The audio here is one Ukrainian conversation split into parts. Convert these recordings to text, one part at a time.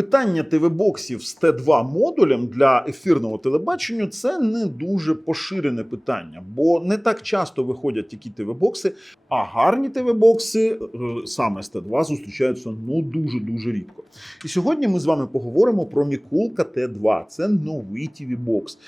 Питання ТВ-боксів з Т2 модулем для ефірного телебачення це не дуже поширене питання, бо не так часто виходять такі ТВ-бокси, а гарні ТВ-бокси е, саме з Т2 зустрічаються ну дуже дуже рідко. І сьогодні ми з вами поговоримо про Мікулка Т2. Це новий ТВ-бокс.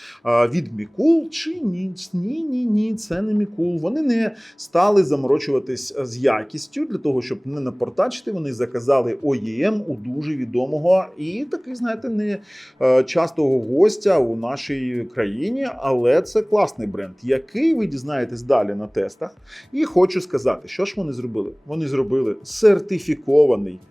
Від Мікул чи ні? Ні, ні, ні, це не Мікул. Вони не стали заморочуватись з якістю для того, щоб не напортачити. Вони заказали OEM у дуже відомого і такий, знаєте, не е, частого гостя у нашій країні, але це класний бренд, який ви дізнаєтесь далі на тестах. І хочу сказати, що ж вони зробили? Вони зробили сертифікований.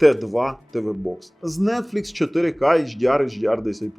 Т2 TV Box з Netflix 4K HDR, HDR 10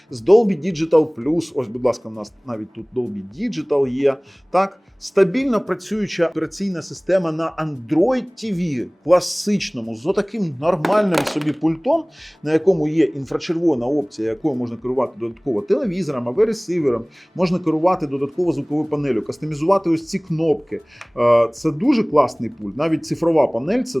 з Dolby Digital Ось, будь ласка, у нас навіть тут Dolby Digital є. Так, стабільно працююча операційна система на Android TV класичному, з отаким нормальним собі пультом, на якому є інфрачервона опція, якою можна керувати додатково телевізором, AV-ресивером, можна керувати додатково звуковою панелю, кастомізувати ось ці кнопки. Е, Це дуже класний пульт. Навіть цифрова панель це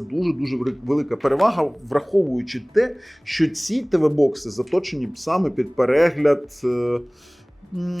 дуже дуже велика перевага, враховуючи те, що ці ТВ-бокси заточені саме під перегляд.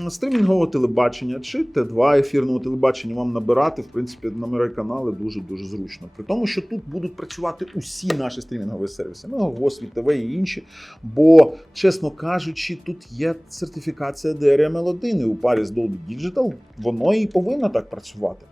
Стрімінгового телебачення чи Т2 ефірного телебачення вам набирати, в принципі, номери канали дуже дуже зручно. При тому, що тут будуть працювати усі наші стрімінгові сервіси, ну ТВ і інші. Бо, чесно кажучи, тут є сертифікація DRM-L1 і у парі з Dolby Digital, воно і повинно так працювати.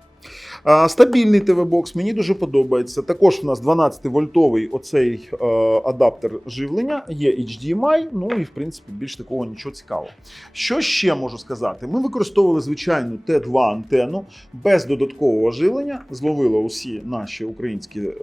Стабільний ТВ-бокс мені дуже подобається. Також у нас 12-вольтовий оцей е, адаптер живлення, є HDMI, ну і в принципі більш такого нічого цікавого. Що ще можу сказати? Ми використовували звичайну Т2 антенну без додаткового живлення, зловила усі наші українські е,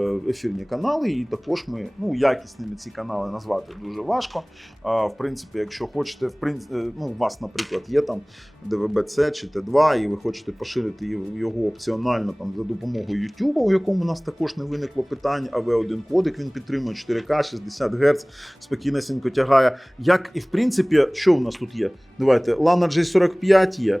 ефірні канали, і також ми ну, якісними ці канали назвати дуже важко. В принципі, якщо хочете, в принципі, ну, у вас, наприклад, є там ДВБЦ чи Т2, і ви хочете поширити його опціонально там за допомогою YouTube, у якому у нас також не виникло питань, а V1 кодик він підтримує 4К, 60 Гц, спокійнесенько тягає. Як і в принципі, що у нас тут є? Давайте Lana G45 є.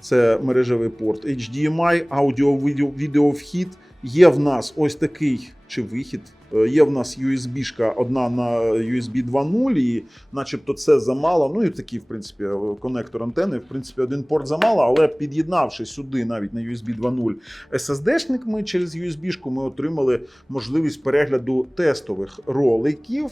Це мережевий порт, HDMI, аудіо, відео, відео вхід. Є в нас ось такий чи вихід. Е, Є в нас USB-шка одна на USB 2.0, і начебто це замало. Ну і такий, в принципі, конектор антени. В принципі, один порт замало, але під'єднавши сюди навіть на USB 2.0 SSD-шник, ми через USB-шку ми отримали можливість перегляду тестових роликів,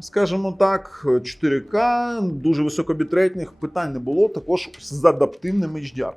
скажімо так, 4К, дуже високобітретних, питань не було, також з адаптивним HDR.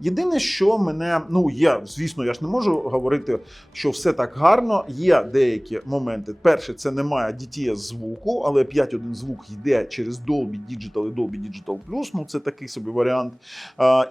Єдине, що мене, ну я, звісно, я ж не можу говорити, що все так гарно. Є деякі моменти. Перше, це немає DTS звуку, але 5.1 звук йде через Dolby Digital і Dolby Digital Plus, ну це такий собі варіант.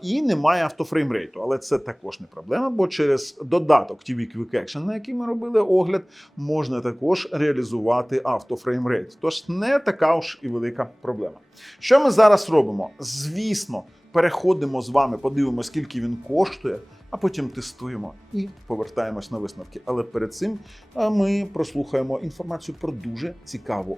І немає автофреймрейту, але це також не проблема, бо через додаток TV Quick Action, на який ми робили огляд, можна також реалізувати автофреймрейт. Тож не така уж і велика проблема. Що ми зараз робимо? Звісно, переходимо з вами, подивимося, скільки він коштує. А потім тестуємо і повертаємось на висновки. Але перед цим ми прослухаємо інформацію про дуже цікаву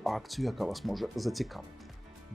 акцію, яка вас може зацікавити.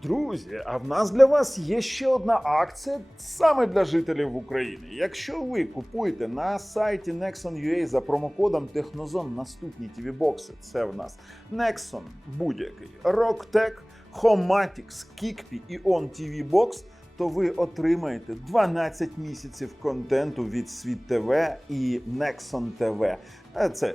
Друзі, а в нас для вас є ще одна акція саме для жителів України. Якщо ви купуєте на сайті Nexon.ua за промокодом Технозон наступні tv бокси це в нас Nexon будь-який, Rocktech, Homatics, Kikpi і On TV Box, то ви отримаєте 12 місяців контенту від Світ ТВ і Nexon TV. Е, Це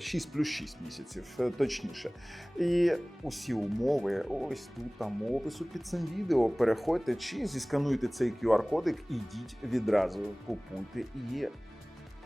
6 плюс 6 місяців, е, точніше. І усі умови ось тут там опису під цим відео. Переходьте чи зіскануйте цей QR-кодик, ідіть відразу, купуйте і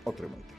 отримайте.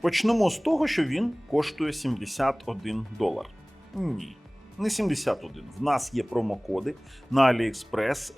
Почнемо з того, що він коштує 71 долар. Ні, не 71. В нас є промокоди на AliExpress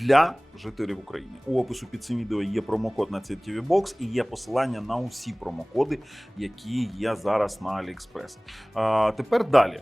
для жителів України. У опису під цим відео є промокод на цей TV Box і є посилання на усі промокоди, які є зараз на AliExpress. А, тепер далі.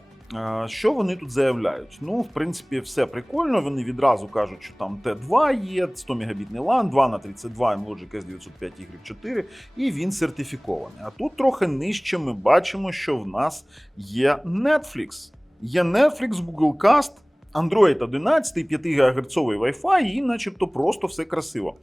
Що вони тут заявляють? Ну, в принципі, все прикольно. Вони відразу кажуть, що там Т2 є, 100 мегабітний LAN, 2 на 32 Logic S905 Y4, і він сертифікований. А тут трохи нижче ми бачимо, що в нас є Netflix. Є Netflix, Google Cast, Android 11, 5 ГГц Wi-Fi і начебто просто все красиво.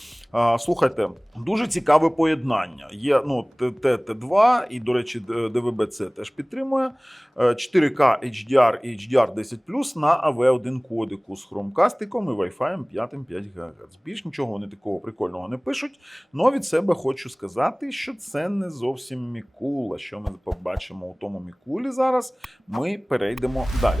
Слухайте, дуже цікаве поєднання. Є ну, ТТ2 і, до речі, ДВБ-C теж підтримує. Е, 4К HDR і HDR10 на AV1 кодику з хромкастиком і Wi-Fi 5 5 ГГц. Більш нічого вони такого прикольного не пишуть. Но від себе хочу сказати, що це не зовсім Мікула. Що ми побачимо у тому Мікулі зараз, ми перейдемо далі.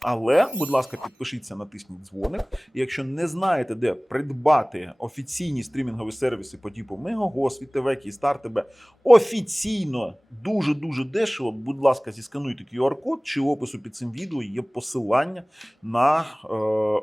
Але, будь ласка, підпишіться, натисніть дзвоник. І якщо не знаєте, де придбати офіційні стрімінгові сервіси по типу Мегаго, СвітТВ, і Стартебе офіційно дуже-дуже дешево, будь ласка, зіскануйте QR-код, чи в опису під цим відео є посилання на е,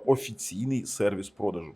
офіційний сервіс продажу.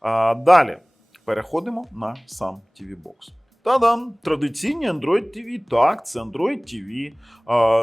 А, далі переходимо на сам TV Box. Та-дам! Традиційні Android TV. Так, це Android TV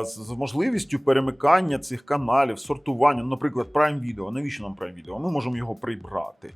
з можливістю перемикання цих каналів, сортування, наприклад, Prime Video. Навіщо нам Prime Video? Ми можемо його прибрати.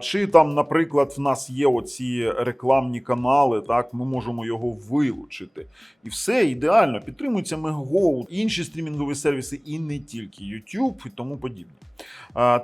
Чи там, наприклад, в нас є оці рекламні канали, так, ми можемо його вилучити. І все ідеально. Підтримується Megogo, інші стрімінгові сервіси, і не тільки YouTube і тому подібне.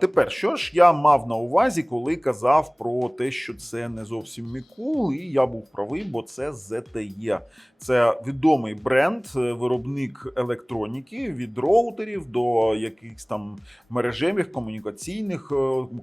Тепер, що ж я мав на увазі, коли казав про те, що це не зовсім Мікул, і я був правий, бо це ZTE. Це відомий бренд, е, виробник електроніки від роутерів до якихось там мережевих комунікаційних е,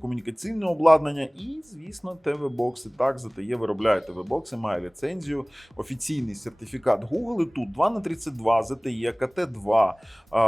комунікаційного обладнання. І, звісно, ТВ-бокси. Так, ZTE виробляє ТВ-бокси, має ліцензію, офіційний сертифікат Google. Тут 2 на 32 ZTE, KT2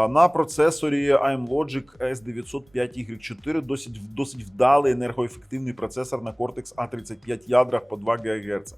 на процесорі iMlogic S905Y4 досить, досить вдалий енергоефективний процесор на Cortex A35 ядрах по 2 ГГц.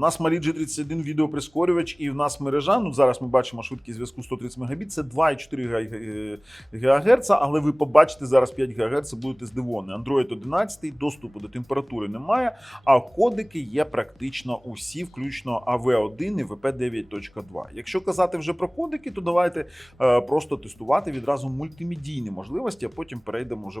У нас малі G31 відеоприскорювач, і в нас мережа. Ну зараз ми бачимо швидкість зв'язку 130 Мбіт, це 2,4 ГГц, але ви побачите зараз 5 ГГц, будете здивовані. Android 11, доступу до температури немає, а кодики є практично усі, включно AV1 і VP9.2. Якщо казати вже про кодики, то давайте е, просто тестувати відразу мультимедійні можливості, а потім перейдемо вже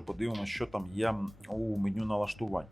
подивимося, що там є у меню налаштувань.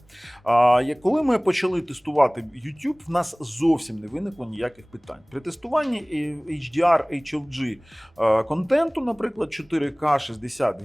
А як коли ми почали тестувати YouTube, в нас зовсім не виникло ніяких питань. При тестуванні е, HDR, HLG е, контенту, наприклад, 4К 60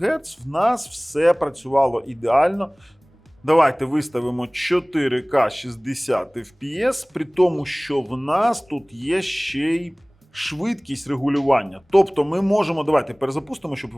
Гц, в нас все працювало ідеально. Давайте виставимо 4К 60 FPS, при тому, що в нас тут є ще й швидкість регулювання. Тобто ми можемо, давайте перезапустимо, щоб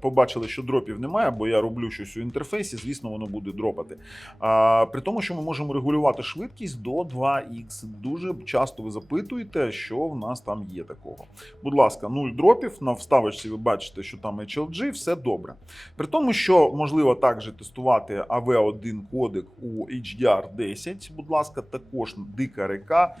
побачили, що дропів немає, бо я роблю щось у інтерфейсі, звісно, воно буде дропати. А, при тому, що ми можемо регулювати швидкість до 2х. Дуже часто ви запитуєте, що в нас там є такого. Будь ласка, 0 дропів. На вставочці ви бачите, що там HLG, все добре. При тому, що можливо також тестувати AV1 кодек у HDR10, будь ласка, також дика река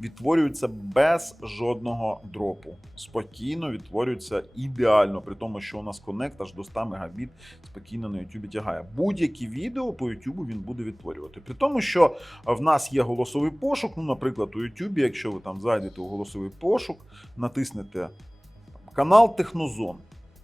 відтворюється без жодного дропу. Спокійно відтворюється ідеально, при тому, що у нас коннект аж до 100 Мбіт спокійно на YouTube тягає. Будь-які відео по YouTube він буде відтворювати. При тому, що в нас є голосовий пошук. Ну, наприклад, у YouTube, якщо ви там зайдете у голосовий пошук, натиснете канал Технозон.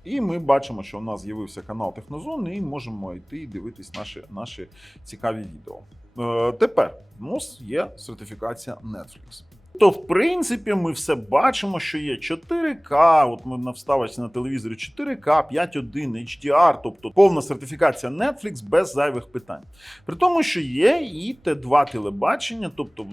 І ми бачимо, що у нас з'явився канал Технозон, і можемо йти і дивитись наші, наші цікаві відео. Е, тепер у нас є сертифікація Netflix. То, в принципі, ми все бачимо, що є 4К. От ми на вставочці на телевізорі 4К, 5.1, HDR, тобто повна сертифікація Netflix без зайвих питань. При тому, що є і Т2 телебачення, тобто,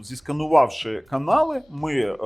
зісканувавши канали, ми е,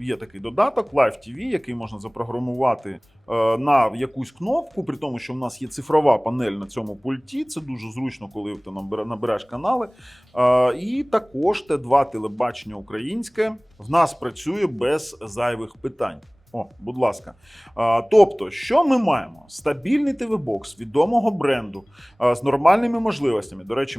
є такий додаток Live TV, який можна запрограмувати е, на якусь кнопку, при тому, що в нас є цифрова панель на цьому пульті. Це дуже зручно, коли ти набер- набереш канали. Е, і також Т2 телебачення українське в нас працює без зайвих питань. О, будь ласка. А, тобто, що ми маємо? Стабільний ТВ-бокс відомого бренду а, з нормальними можливостями. До речі,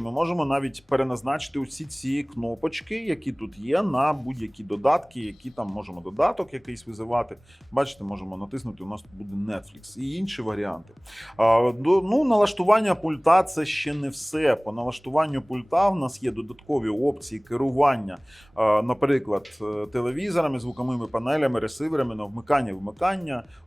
ми можемо навіть переназначити усі ці кнопочки, які тут є, на будь-які додатки, які там можемо додаток якийсь визивати. Бачите, можемо натиснути. У нас тут буде Netflix і інші варіанти. А, ну, налаштування пульта це ще не все. По налаштуванню пульта в нас є додаткові опції керування, а, наприклад, е, телевізорами, звуковими панелями, ресиверами на вмикання, вмикання,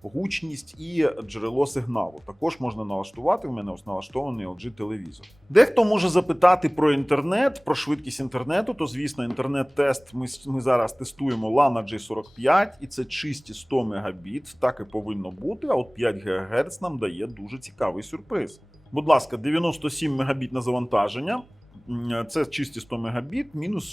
гучність і джерело сигналу. Також можна налаштувати. В мене ось налаштований LG телевізор. Дехто може запитати про інтернет, про швидкість інтернету. То звісно, інтернет-тест. Ми, ми зараз тестуємо LAN G45, і це чисті 100 Мбіт. Так і повинно бути. А от 5 ГГц нам дає дуже цікавий сюрприз. Будь ласка, 97 мегабіт на завантаження. М, Це чисті 100 мегабіт, мінус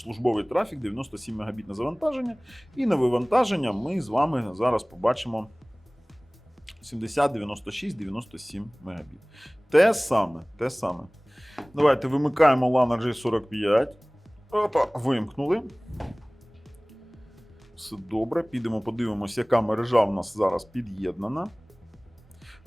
службовий трафік, 97 мегабіт на завантаження. І на вивантаження ми з вами зараз побачимо 70, 96, 97 мегабіт. Те саме, те саме. Давайте вимикаємо LAN RJ45. Опа, вимкнули. Все добре. Підемо подивимося, яка мережа в нас зараз під'єднана.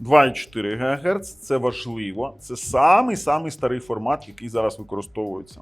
2,4 ГГц це важливо. Це самий самий старий формат, який зараз використовується.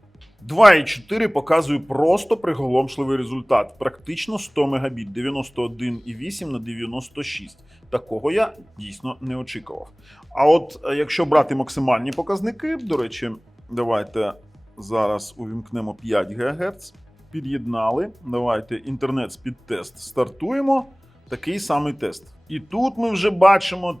2,4 показує просто приголомшливий результат. Практично 100 Мбіт, 91,8 на 96. Такого я дійсно не очікував. А от е, якщо брати максимальні показники, до речі, давайте зараз увімкнемо 5 ГГц. Під'єднали. Давайте інтернет спідтест стартуємо. Такий самий тест. І тут ми вже бачимо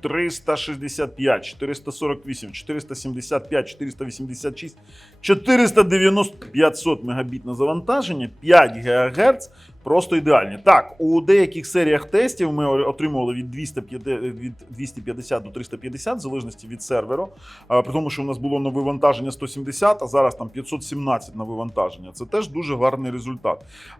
365, 448, 475, 486, 490, 500 мегабіт на завантаження, 5 ГГц. Просто ідеальні. Так, у деяких серіях тестів ми отримували від 250, від 250 до 350, в залежності від серверу. При тому, що у нас було на вивантаження 170, а зараз там 517 на вивантаження. Це теж дуже гарний результат.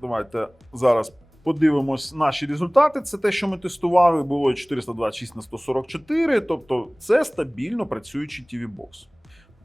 Давайте зараз подивимось наші результати. Це те, що ми тестували. Було 426 на 144, тобто це стабільно працюючий TV-бокс.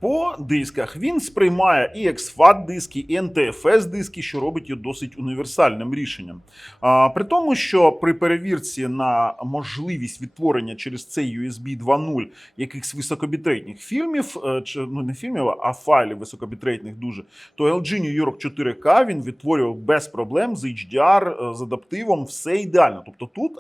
По дисках він сприймає і XFAT диски, і NTFS диски, що робить його досить універсальним рішенням. А, при тому, що при перевірці на можливість відтворення через цей USB 2.0 якихось високобітрейтних фільмів, е, чи ну не фільмів, а файлів високобітрейтних дуже, то LG New York 4K він відтворював без проблем з HDR, е, з адаптивом, все ідеально. Тобто тут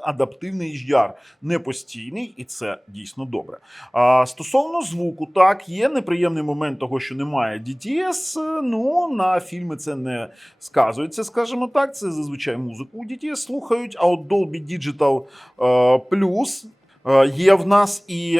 адаптивний HDR не постійний, і це дійсно добре. А, стосовно звуку, так, є неприємний момент того, що немає DTS. е, Ну на фільми це не сказується, скажімо так. Це зазвичай музику у DTS слухають. А от Dolby Digital е, Plus е, є в нас, і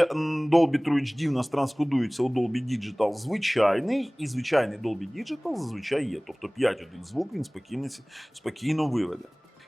Dolby True HD в нас транскодується у Dolby Digital звичайний, і звичайний Dolby Digital зазвичай є. Тобто 5.1 звук він спокійно, спокійно виведе.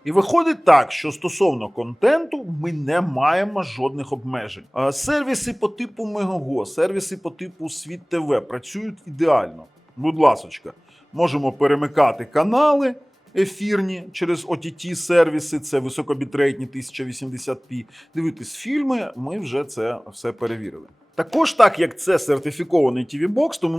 І виходить так, що стосовно контенту ми не маємо жодних обмежень. Сервіси по типу Megogo, сервіси по типу Світ ТВ працюють ідеально. Будь ласочка, можемо перемикати канали ефірні через OTT сервіси, це високобітрейтні 1080p. Дивитись фільми, ми вже це все перевірили. Також, так як це сертифікований TV Box, то ми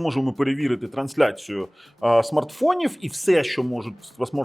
можемо перевірити трансляцію е, смартфонів і все, що можуть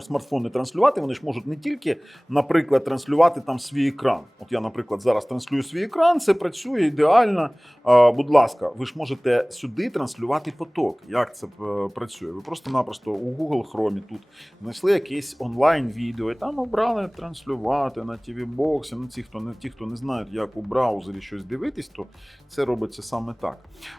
смартфони транслювати, вони ж можуть не тільки, наприклад, транслювати там свій екран. От я, наприклад, зараз транслюю свій екран, це працює ідеально. Е, будь ласка, ви ж можете сюди транслювати поток. Як це е, працює? Ви просто-напросто у Google Chrome тут знайшли якесь онлайн відео, і там обрали транслювати на TV Box. Ну, ті, хто не ті, хто не знають, як у браузері щось дивитись, то це робиться саме так.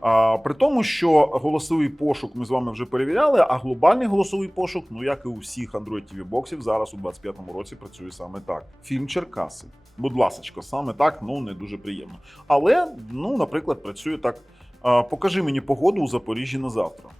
А, при тому, що голосовий пошук ми з вами вже перевіряли, а глобальний голосовий пошук, ну як і у всіх Android TV боксів, зараз у 25-му році працює саме так. Фільм Черкаси. Будь ласочка, саме так, ну не дуже приємно. Але, ну, наприклад, працює так. А, покажи мені погоду у Запоріжжі на завтра.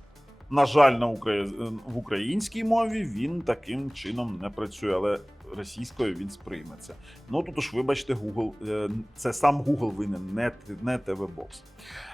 На жаль, на Украї... в українській мові він таким чином не працює, але російською він сприйме це. Ну тут уж, вибачте, Google, е, це сам Google винен, не, не TV-Box.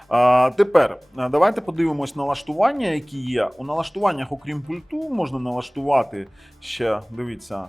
А, тепер давайте подивимось налаштування, які є. У налаштуваннях, окрім пульту, можна налаштувати ще, дивіться.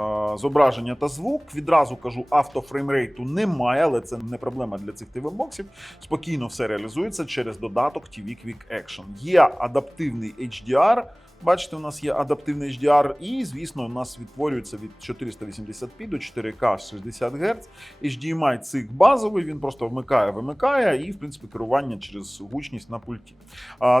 Зображення та звук. Відразу кажу, автофреймрейту немає, але це не проблема для цих TV-боксів. Спокійно все реалізується через додаток TV Quick Action. Є адаптивний HDR. Бачите, у нас є адаптивний HDR, і, звісно, у нас відтворюється від 480p до 4К 60 Гц. HDMI цих базовий, він просто вмикає, вимикає, і, в принципі, керування через гучність на пульті. А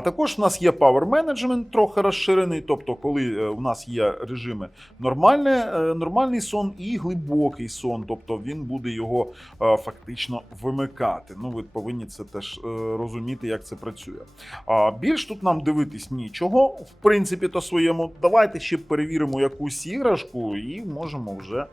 також у нас є Power Management, трохи розширений. Тобто, коли е, у нас є режими нормальне, е, нормальний сон і глибокий сон, тобто він буде його е, фактично вимикати. Ну, ви повинні це теж розуміти, як це працює. А більш тут нам дивитись нічого, в принципі, то своєму. Давайте ще перевіримо якусь іграшку, і можемо вже е,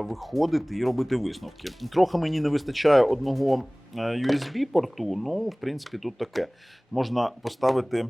виходити і робити висновки. Трохи мені не вистачає одного е, USB-порту. Ну, в принципі, тут таке. Можна поставити е,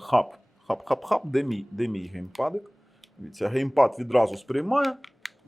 хаб. Хаб, хаб, хаб, де мій, де мій геймпадик? Дивіться, геймпад відразу сприймає.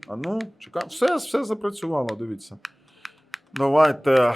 А ну, чекай, все, все запрацювало, дивіться. Давайте.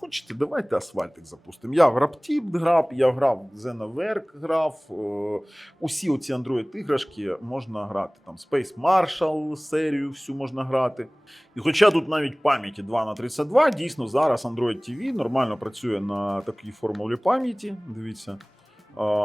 Хочете, давайте асфальтик запустимо. Я в Раптіп грав, я грав в Xenoverk грав. Е, усі оці Android-іграшки можна грати. Там Space Marshal серію всю можна грати. І хоча тут навіть пам'яті 2 на 32, дійсно зараз Android TV нормально працює на такій формулі пам'яті. Дивіться.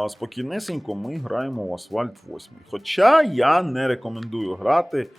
Спокійнесенько ми граємо у Asphalt 8. Хоча я не рекомендую грати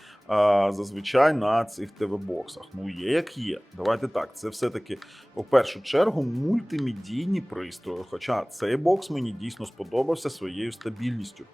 зазвичай на цих ТВ-боксах. Ну, є як є. Давайте так. Це все-таки у першу чергу мультимедійні пристрої. Хоча цей бокс мені дійсно сподобався своєю стабільністю.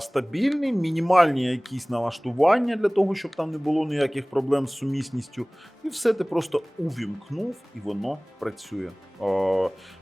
Стабільний, мінімальні якісь налаштування для того, щоб там не було ніяких проблем з сумісністю. І все ти просто увімкнув, і воно працює.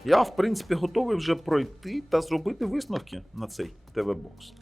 Я, в принципі, готовий вже пройти та зробити висновки на цей ТВ-бокс.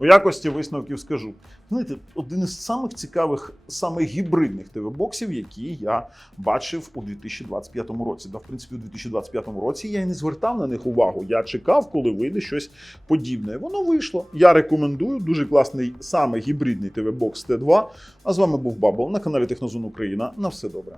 У якості висновків скажу. Знаєте, один із самих цікавих, саме гібридних ТВ-боксів, які я бачив у 2025 році. Да, в принципі, у 2025 році я і не звертав на них увагу. Я чекав, коли вийде щось подібне. Воно вийшло. Я рекомендую. Дуже класний саме гібридний ТВ-бокс Т2. А з вами був Бабл на каналі Технозон Україна. На все добре.